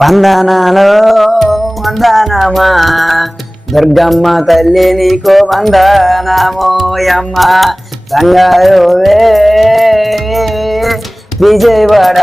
వందనాలు వందనమా? దుర్గమ్మ తల్లి నీకు వందనమో రంగారోవే విజయవాడ.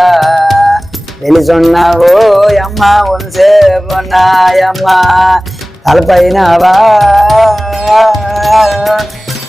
వెలిసున్నావో అమ్మ ఉంసే ఉన్నాయమ్మ తలపైనవా?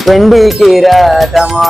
వెండి కిరాటమో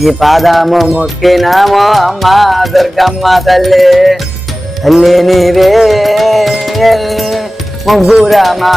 ఈ పాదము మొక్కినామో అమ్మ? దుర్గమ్మ తల్లి నీవే ముగ్గురమ్మా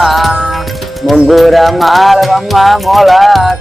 ముగ్గురమ్మాలవమ్మ మూల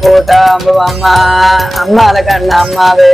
కూటంబమ్మ అమ్మల కన్నా అమ్మవే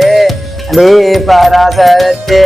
అది పరాసరచ్చే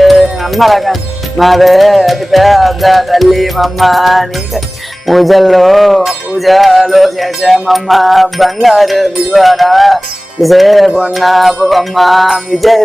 అమ్మల కన్నవే అతి పెద్ద తల్లి మమ్మ నీకు పూజల్లో పూజలో చేసామమ్మ బంగారు విజయవాడ విజయ బొమ్మ విజయ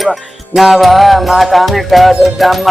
నావా మా కానక దుర్గమ్మ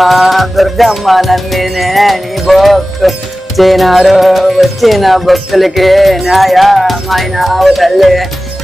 దుర్గమ్మ నమ్మినే నీ భక్తు. వచ్చినారు వచ్చిన భక్తులకి న్యాయమైన తల్లి.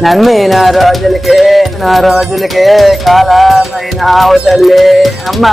నమ్మిన రోజులకి నా రోజులకి కాలమైన తల్లి. అమ్మ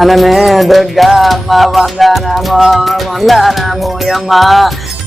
అనమే దుర్గమ్మ వందనము వందనము అమ్మ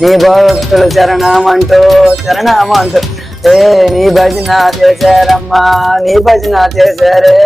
నీ భక్తులు చరణమంటూ చరణమంటూ ఏ నీ భజన చేశారమ్మా నీ భజన చేశారే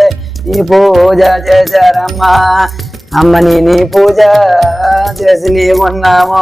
నీ పూజ చేశారమ్మా. అమ్మని నీ పూజ చేసి నీ ఉన్నాము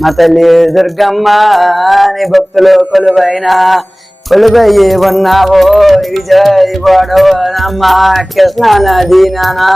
మా తల్లి దుర్గమ్మ నీ భక్తులు కొలువైన కొలువయ్యి ఉన్నావో. విజయవాడవనమ్మ కృష్ణ నది నానా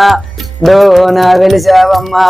డోన వెలిసావమ్మా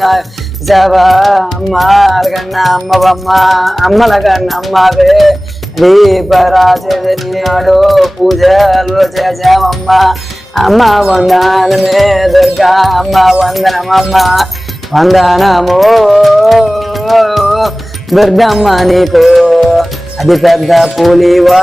నా జవ అమ్మ కన్న అమ్మవమ్మ అమ్మల అమ్మవే. దీపరాజు పూజలు చేసామమ్మ అమ్మ వందనమే దుర్గా అమ్మ వందనమమ్మ. వందనము దుర్గమ్మ నీకు. అది పెద్ద పూలివా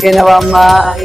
ఎక్కినవమ్మ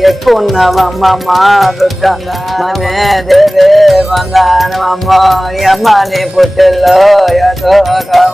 ఎక్కున్నవమ్మ దుర్గమ్మే దేవే వందనమమ్మ ఈ అమ్మ నీ పుట్టిల్లో యతో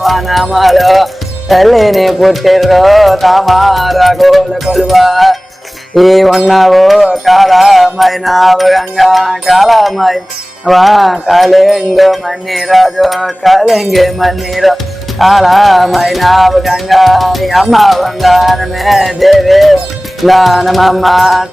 వనమలో తల్లిని పుట్టిర్రో తమార గోల కొలువా. ఈ ఉన్నావో కాలమైన గంగా కాలమై వా కాళింగ మన్ని రాజు కాళింగ మన్నిరో కాలమైన గంగా నీ అమ్మ వందనమే దేవే దానమమ్మ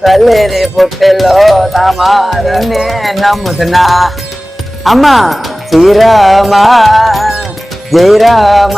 తల్లిని పుట్టిల్లో తామారనే నమ్ముతున్నా. అమ్మ శ్రీరామా జై రామ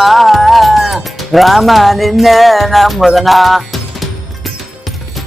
రామ నిన్నే నమ్ముదనా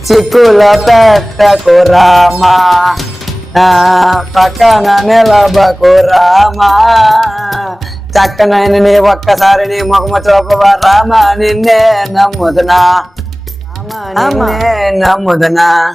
చిక్కుల పెట్టకు రామా నా పక్కన నిలబకు రామా. చక్కనైన నీ ఒక్కసారి నీ ముఖము చూపవా రామ నిన్నే నమ్ముదనా నమ్ముదనా.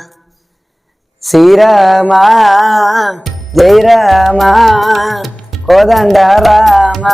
శ్రీరామ జై రామ. కోదండ రామ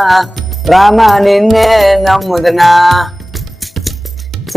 రామ నిన్నే నమ్ముదనా.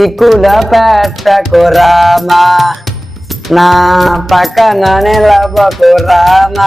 చిక్కుల పెట్టకు రామ. నా పక్కన నిలబకు రామ.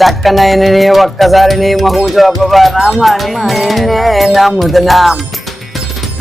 చక్కనైన నీ ఒక్కసారి నీ మొహం చూపవా రామ నిన్నే నమ్ముతున్నా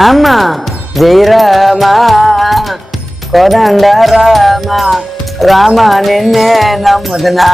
అమ్మ. జై రామ కోదండ రామ రామ నిన్నే నమ్ముతున్నా